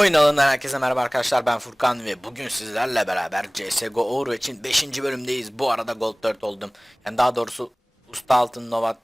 Oyun alanından herkese merhaba arkadaşlar ben Furkan ve bugün sizlerle beraber CSGO Overwatch'in 5. bölümdeyiz. Bu arada Gold 4 oldum. Yani daha doğrusu Usta Altın Nova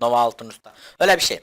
Nova Altın Usta. Öyle bir şey.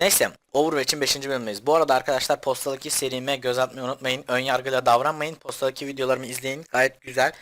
Neyse Overwatch'in 5. bölümündeyiz. Bu arada arkadaşlar postadaki serime göz atmayı unutmayın. Ön yargıyla davranmayın. Postadaki videolarımı izleyin. Gayet güzel.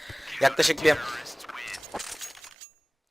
Yaklaşık bir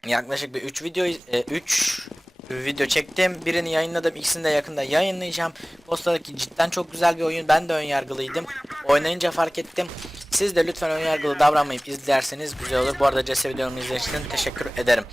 yaklaşık bir 3 video 3 video çektim. Birini yayınladım. İkisini de yakında yayınlayacağım. Postadaki cidden çok güzel bir oyun. Ben de ön yargılıydım. Oynayınca fark ettim. Siz de lütfen ön yargılı davranmayıp izlerseniz güzel olur. Bu arada CS videomu izlediğiniz için teşekkür ederim.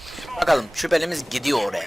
Bakalım şüphelimiz gidiyor oraya.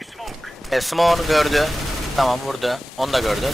E, Smoke'u gördü. Tamam vurdu. Onu da gördü.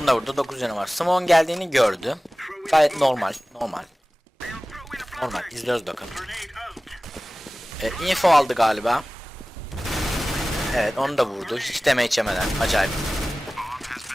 Onu da vurdu. 9 canı var. Smoke'un geldiğini gördü. Gayet normal. Normal. Normal. İzliyoruz bakalım. E, info aldı galiba. Evet onu da vurdu. Hiç deme içemeden. Acayip.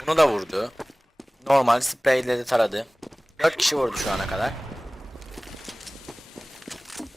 Bunu da vurdu. Normal spreyle taradı. 4 kişi vurdu şu ana kadar.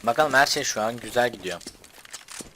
Bakalım her şey şu an güzel gidiyor.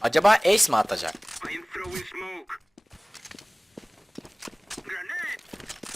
Acaba ace mi atacak?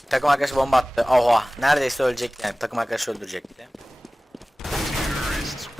Takım arkadaşı bomba attı. Oha. Neredeyse ölecekti yani. Takım arkadaşı öldürecekti.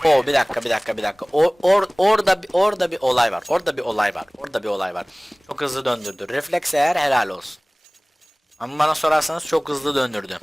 Oo bir dakika bir dakika bir dakika. O, or, orada bir orada bir olay var. Orada bir olay var. Orada bir olay var. Çok hızlı döndürdü. Refleks eğer helal olsun. Ama bana sorarsanız çok hızlı döndürdü.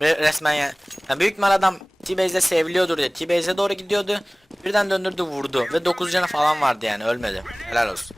Ve resmen ya, yani büyük ihtimal adam T-Base'de seviliyordur diye T-Base'e doğru gidiyordu. Birden döndürdü vurdu ve 9 canı falan vardı yani ölmedi. Helal olsun.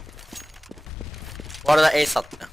Bu arada ace attı.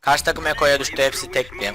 Karşı takım Eko'ya düştü hepsi tekti.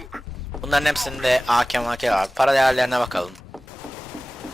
Bunların hepsinde AK AK var. Para değerlerine bakalım.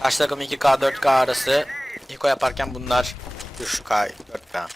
Karşı takım 2K 4K arası. Eko yaparken bunlar 3K 4K.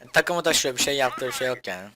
Yani takımı taşıyor bir şey yaptığı bir şey yok yani.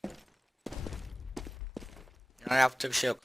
Yani yaptığı bir şey yok.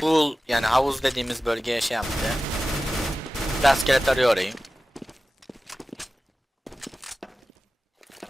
Pool yani havuz dediğimiz bölgeye şey yaptı. Rastgele tarıyor orayı.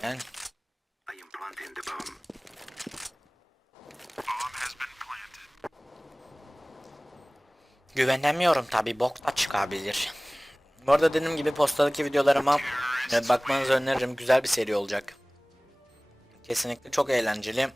Yani Güvenemiyorum tabi bok da çıkabilir. Bu arada dediğim gibi postadaki videolarıma e, bakmanızı öneririm. Güzel bir seri olacak. Kesinlikle çok eğlenceli.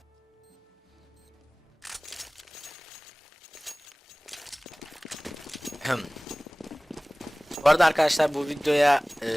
Bu arada arkadaşlar bu videoya e,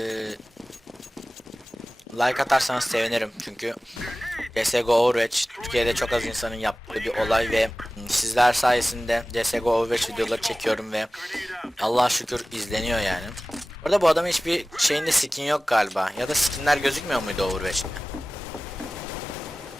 like atarsanız sevinirim. Çünkü CSGO Overwatch Türkiye'de çok az insanın yaptığı bir olay ve sizler sayesinde CSGO Overwatch videoları çekiyorum ve Allah'a şükür izleniyor yani. Burada bu adamın hiçbir şeyinde skin yok galiba. Ya da skinler gözükmüyor muydu Overwatch'te?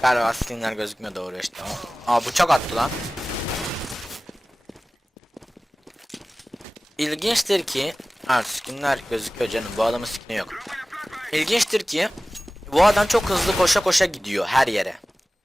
Galiba skinler gözükmüyordu Overwatch'te. Aa bıçak attı lan. İlginçtir ki Ha skinler gözüküyor canım bu adamın skini yok. İlginçtir ki bu adam çok hızlı koşa koşa gidiyor her yere.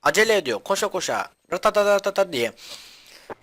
Acele ediyor koşa koşa ratatatata diye.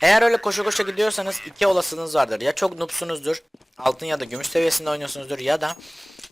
Eğer öyle koşa koşa gidiyorsanız iki olasılığınız vardır. Ya çok noobsunuzdur altın ya da gümüş seviyesinde oynuyorsunuzdur ya da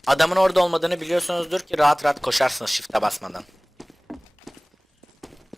adamın orada olmadığını biliyorsunuzdur ki rahat rahat koşarsınız shift'e basmadan.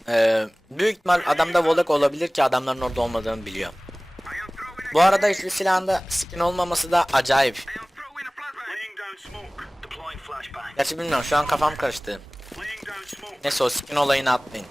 Ee, büyük ihtimal adamda volek olabilir ki adamların orada olmadığını biliyor. Bu arada hiçbir silahında skin olmaması da acayip. Gerçi bilmiyorum şu an kafam karıştı. Neyse o skin olayını atmayın.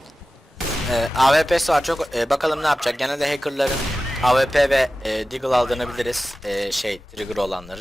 Ee, AWP'si var çok e, bakalım ne yapacak. Genelde hackerların AWP ve e, Deagle aldığını biliriz. E, şey trigger olanları.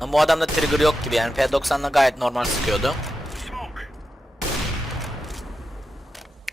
Ama bu adamda trigger yok gibi yani P90'la gayet normal sıkıyordu.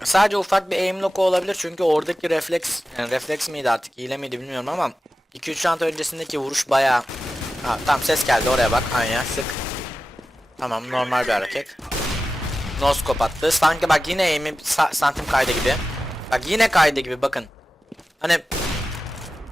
Sadece ufak bir aim lock'u olabilir çünkü oradaki refleks yani refleks miydi artık hile miydi bilmiyorum ama 2-3 round öncesindeki vuruş bayağı ha, tamam ses geldi oraya bak Anya sık tamam normal bir hareket. No scope attı sanki bak yine aim'i sa- santim kaydı gibi. Bak yine kaydı gibi bakın. Hani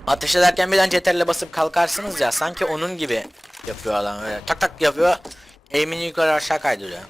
ateş ederken birden CTRL'e basıp kalkarsınız ya sanki onun gibi yapıyor adam. Öyle tak tak yapıyor. Aim'ini yukarı aşağı kaydırıyor.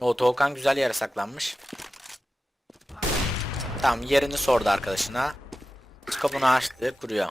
O Doğukan güzel yere saklanmış. Tamam yerini sordu arkadaşına. Kapını açtı kuruyor.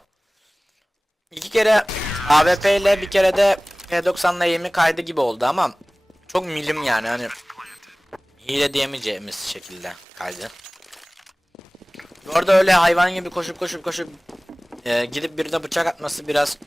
İki kere AWP ile bir kere de P90'la eğimi kaydı gibi oldu ama çok milim yani hani hile diyemeyeceğimiz şekilde kaydı. Bu arada öyle hayvan gibi koşup koşup koşup e, gidip birine bıçak atması biraz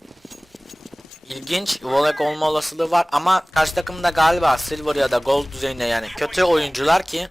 ilginç Volek olma olasılığı var ama karşı takımda galiba Silver ya da Gold düzeyinde yani kötü oyuncular ki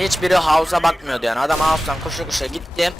hiçbiri House'a bakmıyordu yani adam House'dan koşa koşa gitti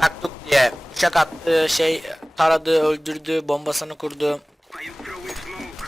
taktuk diye bıçak attı şey taradı öldürdü bombasını kurdu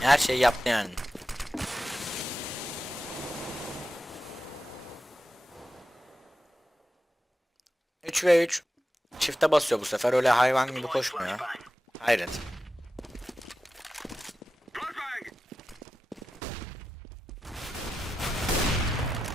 her şeyi yaptı yani. Üç ve 3 çifte basıyor bu sefer öyle hayvan gibi koşmuyor. Hayret.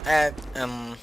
Evet. ım,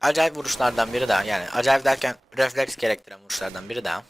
acayip vuruşlardan biri daha yani acayip derken refleks gerektiren vuruşlardan biri daha.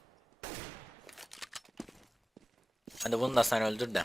Hadi bunu da sen öldür de.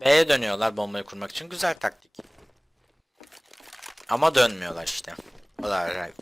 B'ye dönüyorlar bombayı kurmak için güzel taktik. Ama dönmüyorlar işte. O da acayip.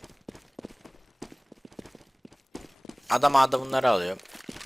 Adam A'da bunları alıyor.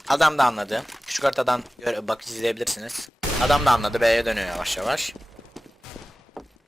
Adam da anladı. Küçük haritadan bak izleyebilirsiniz. Adam da anladı B'ye dönüyor yavaş yavaş.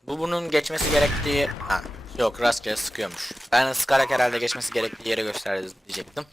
Bu bunun geçmesi gerektiği... Ha, yok rastgele sıkıyormuş. Ben sıkarak herhalde geçmesi gerektiği yere gösterdi diyecektim.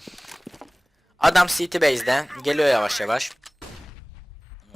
Adam City Base'de geliyor yavaş yavaş.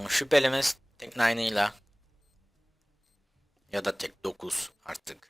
Şüphelimiz tek 9 ile ya da tek 9 artık.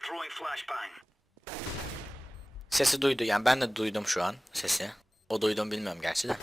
Sesi duydu yani ben de duydum şu an sesi. O duydum bilmiyorum gerçi de.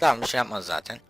Tamam bir şey yapmaz zaten.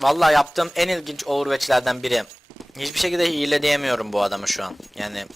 Vallahi yaptığım en ilginç overwatch'lerden biri. Hiçbir şekilde hile diyemiyorum bu adamı şu an. Yani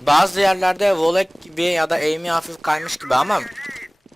bazı yerlerde volek gibi ya da aim'i hafif kaymış gibi ama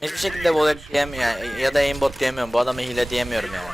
hiçbir şekilde volek diyemiyorum ya da aimbot diyemiyorum. Bu adama hile diyemiyorum yani.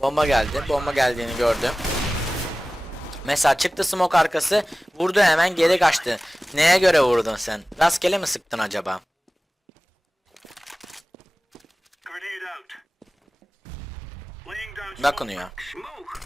Bomba geldi. Bomba geldiğini gördüm. Mesela çıktı smoke arkası. Vurdu hemen geri kaçtı. Neye göre vurdun sen? Rastgele mi sıktın acaba? Grenade out. Laying down smoke. Dokunuyor. Smoke.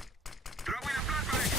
Throwing a flashbang.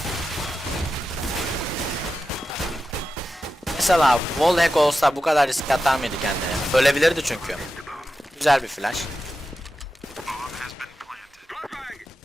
Mesela wallhack olsa bu kadar risk atar mıydı kendine? Ölebilirdi çünkü. Güzel bir flash.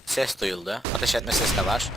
Ses duyuldu. Ateş etme sesi de var.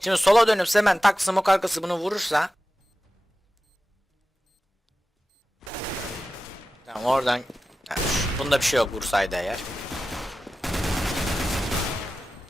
Şimdi sola dönüp hemen tak smoke arkası bunu vurursa Tamam oradan bunda bir şey yok vursaydı eğer.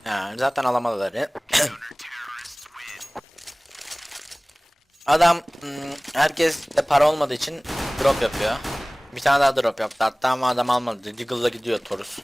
Ha, zaten alamadıları. Adam hmm, herkes de para olmadığı için drop yapıyor. Bir tane daha drop yaptı hatta ama adam almadı. Deagle'la gidiyor Torus.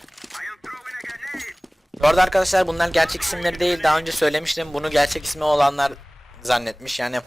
Bu arada arkadaşlar bunlar gerçek isimleri değil. Daha önce söylemiştim. Bunu gerçek ismi olanlar zannetmiş. Yani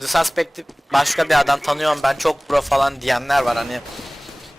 The Suspect'i başka bir adam tanıyorum ben çok pro falan diyenler var. Hani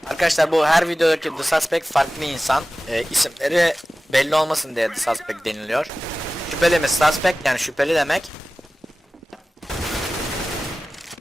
arkadaşlar bu her videodaki The Suspect farklı insan. Ee, isimleri belli olmasın diye The Suspect deniliyor. Şüpheli mi? Suspect yani şüpheli demek.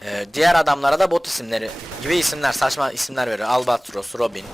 Ee, diğer adamlara da bot isimleri gibi isimler saçma isimler veriyor. Albatros, Robin,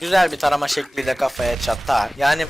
güzel bir tarama şekliyle kafaya çatar. Yani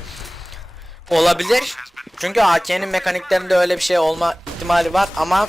olabilir. Çünkü AK'nin mekaniklerinde öyle bir şey olma ihtimali var ama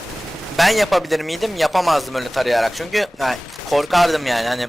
ben yapabilir miydim? Yapamazdım öyle tarayarak. Çünkü yani korkardım yani hani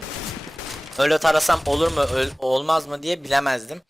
öyle tarasam olur mu olmaz mı diye bilemezdim.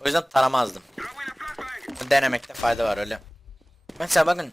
O yüzden taramazdım. Denemekte fayda var öyle. Mesela bakın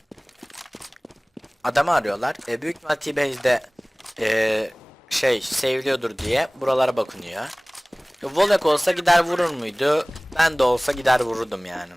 adamı arıyorlar. E, büyük ihtimal T-Base'de e, şey seviliyordur diye buralara bakınıyor. E, Volek olsa gider vurur muydu? Ben de olsa gider vururdum yani.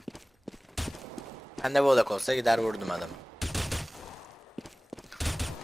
Ben de Volek olsa gider vururdum adamı.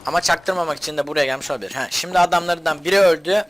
Ama çaktırmamak için de buraya gelmiş olabilir. Ha, şimdi adamlardan biri öldü.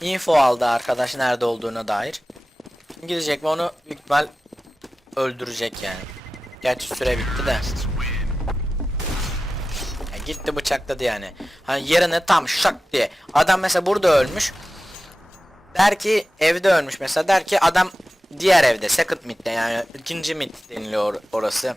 Info aldı arkadaş nerede olduğuna dair. Gidecek ve onu büyük ihtimal öldürecek yani. Gerçi süre bitti de. Ya gitti bıçakladı yani. Hani yerine tam şak diye. Adam mesela burada ölmüş. Der ki evde ölmüş mesela. Der ki adam diğer evde second mid'de yani ikinci mid deniliyor orası.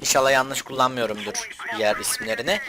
İnşallah yanlış kullanmıyorumdur diğer isimlerini.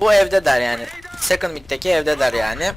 Bu evde der yani. Second mid'deki evde der yani.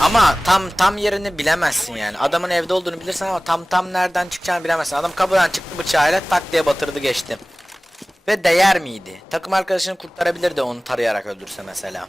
Ama tam tam yerini bilemezsin yani. Adamın evde olduğunu bilirsin ama tam tam nereden çıkacağını bilemezsin. Adam kapıdan çıktı bıçağıyla tak diye batırdı geçti. Ve değer miydi? Takım arkadaşını kurtarabilirdi onu tarayarak öldürse mesela.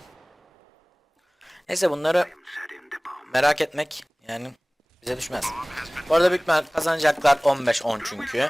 Neyse bunları merak etmek yani bize düşmez. Bu arada büyük ihtimal kazanacaklar 15-10 çünkü.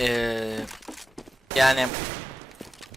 Ee, yani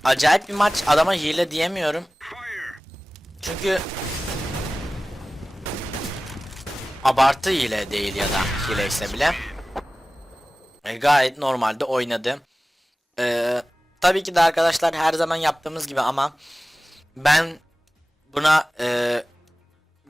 acayip bir maç adama hile diyemiyorum. Çünkü abartı hile değil ya da hile ise bile e, gayet normalde oynadı. Ee, tabii ki de arkadaşlar her zaman yaptığımız gibi ama ben buna e,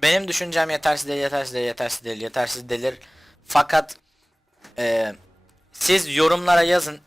benim düşüncem yetersiz değil, yetersiz değil, yetersiz değil, yetersiz delir. Fakat e, siz yorumlara yazın.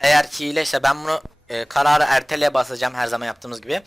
Eğer hile ise ben bunu e, kararı erteleye basacağım her zaman yaptığımız gibi.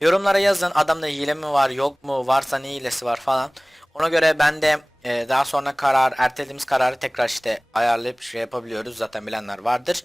Yorumlara yazın adamda hile mi var yok mu varsa ne hilesi var falan. Ona göre ben de e, daha sonra karar ertelediğimiz kararı tekrar işte ayarlayıp şey yapabiliyoruz. Zaten bilenler vardır.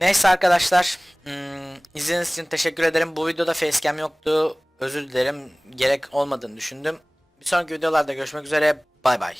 Neyse arkadaşlar. Hmm, izlediğiniz için teşekkür ederim. Bu videoda facecam yoktu. Özür dilerim. Gerek olmadığını düşündüm. Bir sonraki videolarda görüşmek üzere. Bay bay.